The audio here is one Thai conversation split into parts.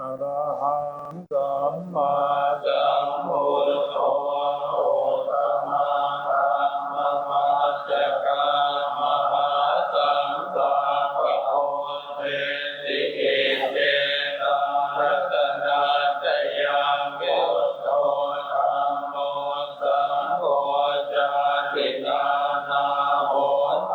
อรหังสัมมาสัมพุทโธ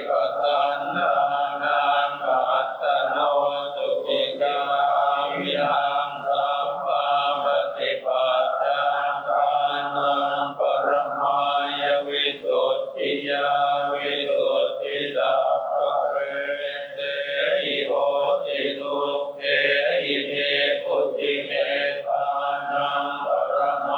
uh,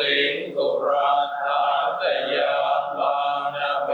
ลิงกุราธาตยาปานาเป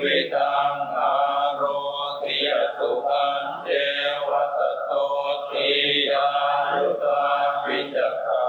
วิตังอาโรติยสุขันเจวัตโตติยายุตาวิจักขา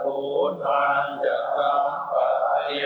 ภูนันจักขัปัโย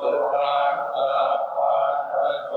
สุขังอาภัตโต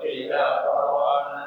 ติยา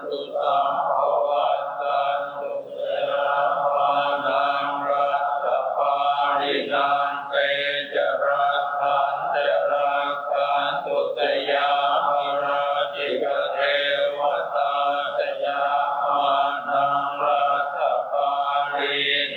นุตังภวัตันุเตระปานังรัตตปารินา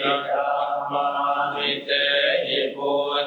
กัมมานิเตหิโพ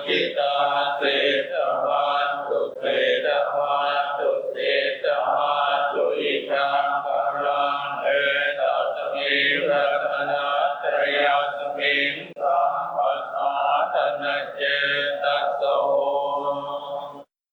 ธิตาเตตวา